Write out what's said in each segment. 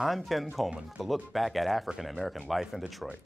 I'm Ken Coleman with a look back at African American life in Detroit.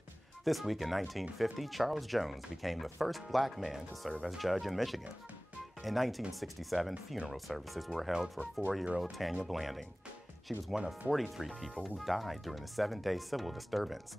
This week in 1950, Charles Jones became the first black man to serve as judge in Michigan. In 1967, funeral services were held for four-year-old Tanya Blanding. She was one of 43 people who died during the seven-day civil disturbance.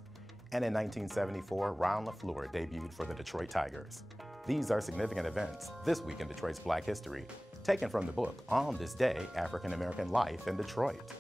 And in 1974, Ron LeFlore debuted for the Detroit Tigers. These are significant events this week in Detroit's Black History, taken from the book On This Day, African American Life in Detroit.